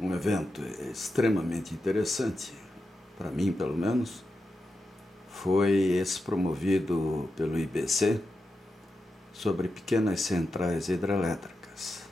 um evento extremamente interessante, para mim pelo menos, foi esse promovido pelo IBC sobre pequenas centrais hidrelétricas.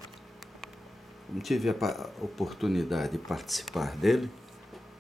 Como tive a oportunidade de participar dele,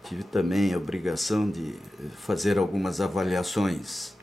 tive também a obrigação de fazer algumas avaliações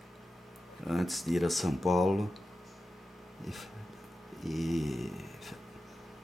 antes de ir a São Paulo e, e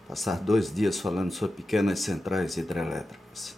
passar dois dias falando sobre pequenas centrais hidrelétricas.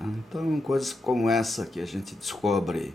Então, coisas como essa que a gente descobre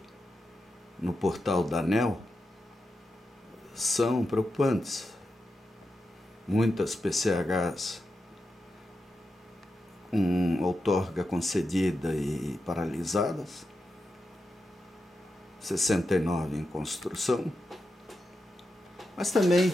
no portal da ANEL são preocupantes. Muitas PCHs com outorga concedida e paralisadas, 69 em construção, mas também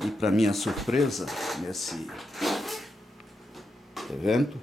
e para minha surpresa, nesse evento,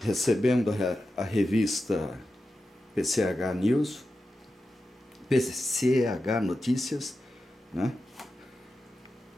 recebendo a, revista PCH News, PCH Notícias, né?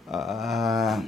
a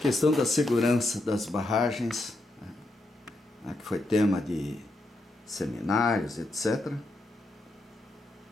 questão da segurança das barragens, né? que foi tema de seminários, etc.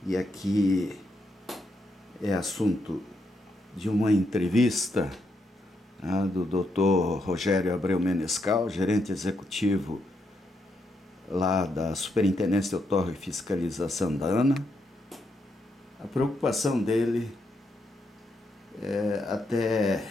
E aqui é assunto de uma entrevista né, do Dr. Rogério Abreu Menescal, gerente executivo lá da Superintendência de e Fiscalização da ANA. A preocupação dele é até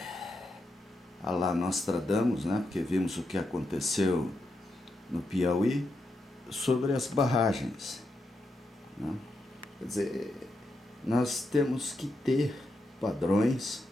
a lá Nostradamus, né, porque vimos o que aconteceu no Piauí, sobre as barragens. Né? Quer dizer, nós temos que ter padrões,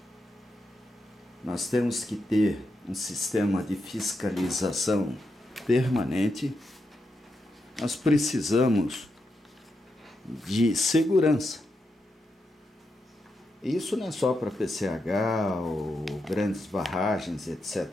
nós temos que ter um sistema de fiscalização permanente, nós precisamos de segurança. Isso não é só para PCH ou grandes barragens, etc.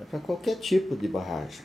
É para qualquer tipo de barragem,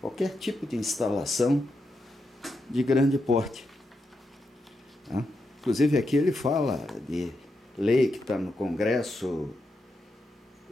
qualquer tipo de instalação de grande porte. Inclusive aqui ele fala de lei que está no Congresso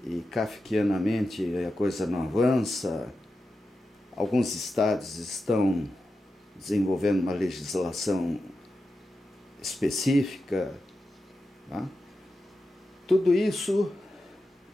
e kafkianamente a coisa não avança. Alguns estados estão desenvolvendo uma legislação específica. Tá? Tudo isso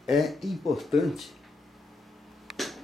é importante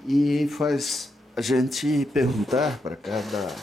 e faz a gente perguntar para cada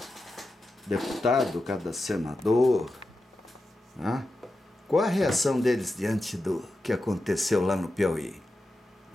deputado, cada senador, né? Qual a reação deles diante do que aconteceu lá no Piauí?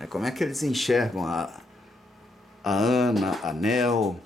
É, como é que eles enxergam a, a ANA, a NEL,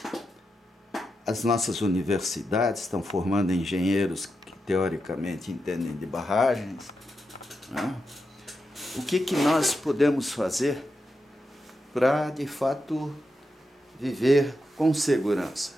as nossas universidades estão formando engenheiros que teoricamente entendem de barragens. Né? O que, que nós podemos fazer para, de fato, viver com segurança?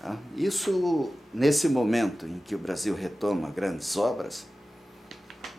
Tá? Isso, nesse momento em que o Brasil retoma grandes obras,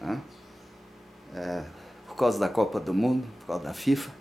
né? É, por causa da Copa do Mundo, por causa da FIFA.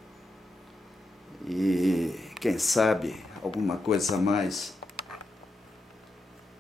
E quem sabe alguma coisa a mais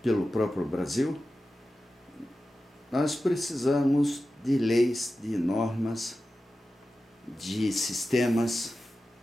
pelo próprio Brasil, nós precisamos de leis, de normas, de sistemas,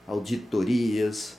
auditorias,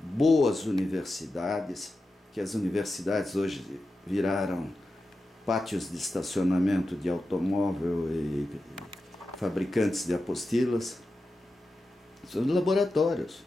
boas universidades, que as universidades hoje viraram pátios de estacionamento de automóvel e fabricantes de apostilas, são laboratórios,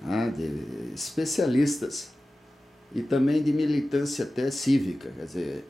né, de especialistas e também de militância até cívica, quer dizer,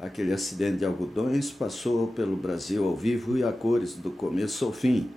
aquele acidente de algodões passou pelo Brasil ao vivo e a cores do começo ao fim.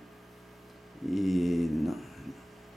E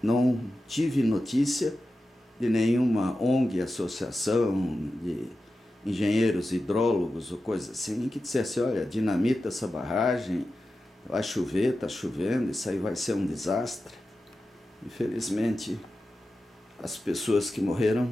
não, tive notícia de nenhuma ONG, associação de engenheiros hidrólogos ou coisa assim, que dissesse, olha, dinamita essa barragem, vai chover, está chovendo, isso aí vai ser um desastre. Infelizmente, as pessoas que morreram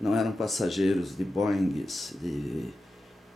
não eram passageiros de Boeings, de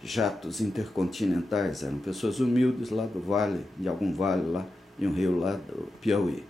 jatos intercontinentais, eram pessoas humildes lá do vale, de algum vale lá, em um rio lá do Piauí.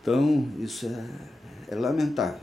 Então, isso é, é lamentável.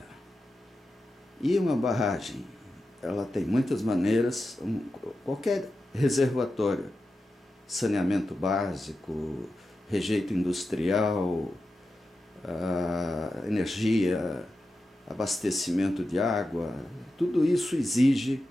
E uma barragem ela tem muitas maneiras, qualquer reservatório, saneamento básico, rejeito industrial, energia, abastecimento de água, tudo isso exige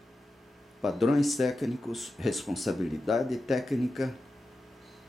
padrões técnicos, responsabilidade técnica,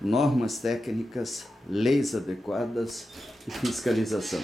normas técnicas, leis adequadas e fiscalização.